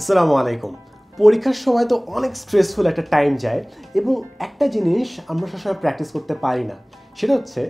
আসসালামু আলাইকুম। পরীক্ষার সময় তো অনেক স্ট্রেসফুল একটা টাইম যায় এবং একটা জিনিস আমরা সবসময় প্র্যাকটিস করতে পারি না। সেটা হচ্ছে,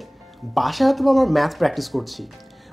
বাসায় হয়তো আমরা ম্যাথ প্র্যাকটিস করছি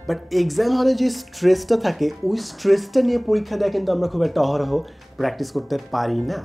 বাট এক্সাম হলে যে স্ট্রেসটা থাকে, ওই স্ট্রেসটা নিয়ে পরীক্ষা দেওয়া কিন্তু আমরা খুব একটা অহরহ প্র্যাকটিস করতে পারি না।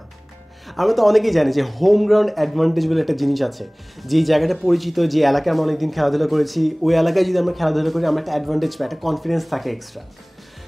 আমরা তো অনেকেই জানি যে হোম গ্রাউন্ড অ্যাডভান্টেজ বলে একটা জিনিস আছে যে জায়গাটা পরিচিত, যে এলাকায় আমরা অনেকদিন খেলাধুলা করেছি, ওই এলাকায় যদি আমরা খেলাধুলা করি, আমরা একটা অ্যাডভান্টেজ পাই একটা কনফিডেন্স থাকে এক্সট্রা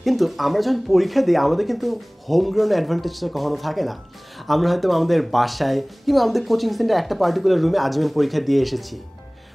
কিন্তু আমরা যখন পরীক্ষা দিই, আমাদের কিন্তু হোম গ্রাউন্ড অ্যাডভান্টেজটা কখনো থাকে না। আমরা হয়তো আমাদের বাসায় কিংবা আমাদের কোচিং সেন্টার একটা পার্টিকুলার রুমে আজীবন পরীক্ষা দিয়ে এসেছি।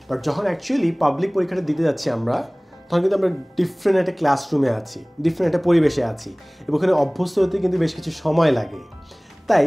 বাট যখন অ্যাকচুয়ালি পাবলিক পরীক্ষাটা দিতে যাচ্ছি আমরা, তখন কিন্তু আমরা ডিফারেন্ট একটা ক্লাসরুমে আছি ডিফারেন্ট একটা পরিবেশে আছি এবং ওখানে অভ্যস্ত হতে কিন্তু বেশ কিছু সময় লাগে। তাই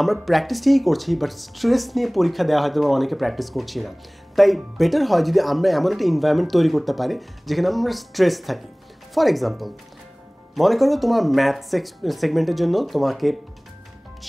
আমরা প্র্যাকটিস ঠিকই করছি বাট স্ট্রেস নিয়ে পরীক্ষা দেওয়া হয়তো অনেকে প্র্যাকটিস করছি না। তাই বেটার হয় যদি আমরা এমন একটা এনভায়রনমেন্ট তৈরি করতে পারি, যেখানে আমরা স্ট্রেস থাকি। ফর এক্সাম্পল মনে করো তোমার ম্যাথ সেগমেন্টের জন্য তোমাকে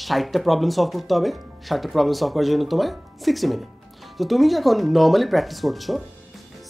ষাটটা প্রবলেম সলভ করতে হবে। ষাটটা প্রবলেম সলভ করার জন্য তোমার সিক্সটি মিনিট তো তুমি যখন নর্মালি প্র্যাকটিস করছ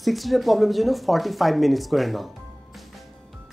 সিক্সটিটা প্রবলেমের জন্য ফর্টি ফাইভ মিনিটস করে নাও।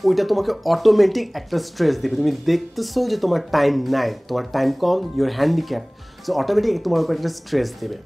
ওইটা তোমাকে অটোমেটিক একটা স্ট্রেস দেবে। তুমি দেখতেছো যে তোমার টাইম নাই, তোমার টাইম কম ইউর হ্যান্ডিক্যাপ সো অটোমেটিক তোমার উপর একটা স্ট্রেস দেবে।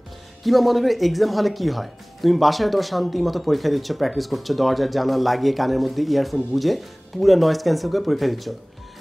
কিংবা মনে করে এক্সাম হলে কি হয়? তুমি বাসায় তোমার শান্তি মতো পরীক্ষা দিচ্ছ প্র্যাকটিস করছ দরজার জানা লাগিয়ে কানের মধ্যে ইয়ারফোন গুজে পুরো নয়েজ ক্যান্সেল করে পরীক্ষা দিচ্ছ।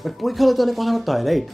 বাট পরীক্ষা হলে তো অনেক কথাবার্তা হয় রাইট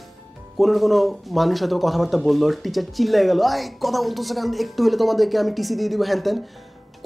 কোনো কোনো মানুষ হয়তো কথাবার্তা বলল টিচার চিল্লাই গেলো আই কথা বলতেছে কারণ একটু হলে তোমাদেরকে আমি টিসি দিয়ে দিব, হ্যান ত্যান।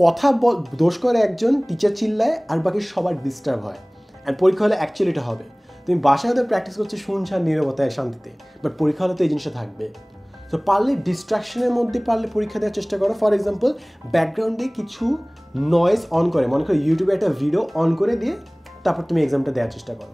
কথা দোষ করে একজন টিচার চিল্লায়, আর বাকি সবার ডিস্টার্ব হয়। অ্যান্ড পরীক্ষা হলে অ্যাকচুয়ালি এটা হবে। তুমি বাসায় হয়তো প্র্যাকটিস করছ শুনছান নিরবতায়, শান্তিতে। বাট পরীক্ষা হলে তো এই জিনিসটা থাকবে। তো পারলে ডিস্ট্রাকশনের মধ্যে পারলে পরীক্ষা দেওয়ার চেষ্টা করো। ফর এক্সাম্পল ব্যাকগ্রাউন্ডে কিছু নয়েজ অন করে। মনে করো ইউটিউবে একটা ভিডিও অন করে দিয়ে তারপর তুমি এক্সামটা দেওয়ার চেষ্টা করো।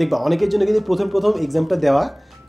দেখবা, অনেকের জন্য কিন্তু প্রথম প্রথম এক্সামটা দেওয়া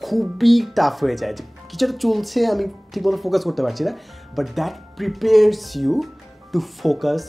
খুবই টাফ হয়ে যায়। কিছুটা চলছে, আমি ঠিকমতো ফোকাস করতে পারছি না। But that prepares you to focus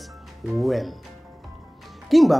well কিংবা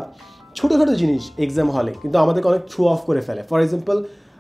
ছোটোখাটো জিনিস এক্সাম হলে কিন্তু আমাদেরকে অনেক থ্রু অফ করে ফেলে। ফর এক্সাম্পল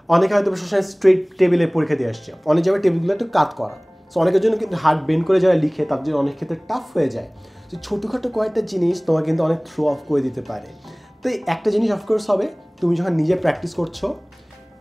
অনেকে হয়তো সবসময় স্ট্রেট টেবিলে পরীক্ষা দিয়ে আসছে। অনেক জায়গায় টেবিলগুলো একটু কাত করা। সো অনেকের জন্য কিন্তু হার্ট বেন করে যারা লিখে তার জন্য অনেক ক্ষেত্রে টাফ হয়ে যায়। তো ছোটোখাটো কয়েকটা জিনিস তোমার কিন্তু অনেক থ্রো অফ করে দিতে পারে। তো একটা জিনিস অফকোর্স হবে, তুমি যখন নিজে প্র্যাকটিস করছ,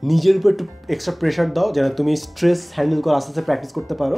নিজের উপর একটু এক্সট্রা প্রেশার দাও, যেন তুমি স্ট্রেস হ্যান্ডেল করে আস্তে আস্তে প্র্যাকটিস করতে পারো।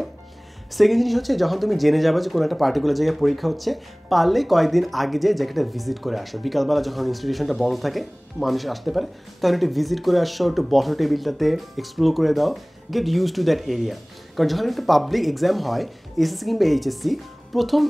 সেকেন্ড জিনিস হচ্ছে, যখন তুমি জেনে যাবে যে কোনো একটা পার্টিকুলার জায়গায় পরীক্ষা হচ্ছে, পারলে কয়েকদিন আগে যে জায়গাটা ভিজিট করে আসো। বিকালবেলা যখন ইনস্টিটিউশনটা বন্ধ থাকে, মানুষ আসতে পারে, তখন একটু ভিজিট করে আসো, একটু বসো টেবিলটাতে এক্সপ্লোর করে দাও get use to that area কারণ যখন একটা পাবলিক এক্সাম হয় এসএসসি কিংবা এইচএসসি প্রথম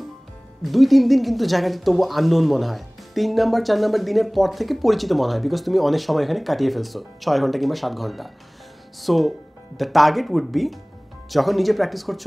দুই, তিন দিন কিন্তু জায়গাটা তবু আননোন মনে হয়। তিন নাম্বার, চার নাম্বার দিনের পর থেকে পরিচিত মনে হয় বিকজ তুমি অনেক সময় এখানে কাটিয়ে ফেলছো, ছয় ঘণ্টা কিংবা সাত ঘণ্টা। So the target would be যখন নিজে প্র্যাকটিস করছ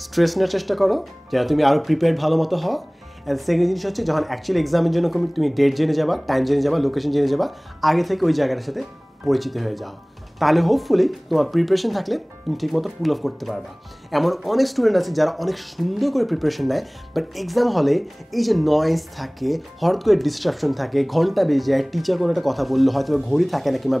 স্ট্রেস নেওয়ার চেষ্টা করো, যেন তুমি আরও প্রিপেয়ার ভালো মতো হও। অ্যান্ড সেকেন্ড জিনিস হচ্ছে, যখন অ্যাকচুয়ালি এক্সামের জন্য তুমি ডেট জেনে যাবা টাইম জেনে যাবা লোকেশন জেনে যাবা, আগে থেকে ওই জায়গাটার সাথে পরিচিত হয়ে যাও। তাহলে হোপফুলি তোমার প্রিপারেশন থাকলে তুমি ঠিকমতো পুল অফ করতে পারবা। এমন অনেক স্টুডেন্ট আছে যারা অনেক সুন্দর করে প্রিপারেশন নেয় বাট এক্সাম হলে এই যে নয়েজ থাকে, হঠাৎ করে ডিস্ট্রাকশন থাকে, ঘণ্টা বেজে যায় টিচার কোনো একটা কথা বলল হয়তো ঘড়ি থাকে না কিংবা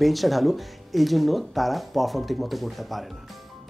বেঞ্চটা ঢালু এই জন্য তারা পারফর্ম ঠিকমতো করতে পারে না।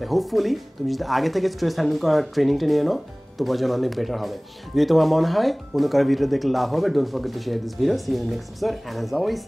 তাই হোপফুলি তুমি যদি আগে থেকে স্ট্রেস হ্যান্ডেল করার ট্রেনিংটা নিয়ে নাও, তোমার জন্য অনেক বেটার হবে। যদি তোমার মনে হয় অন্য কারও ভিডিও দেখলে লাভ হবে don't forget to share this video see in next episode and as always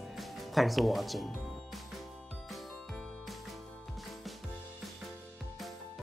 thanks for watching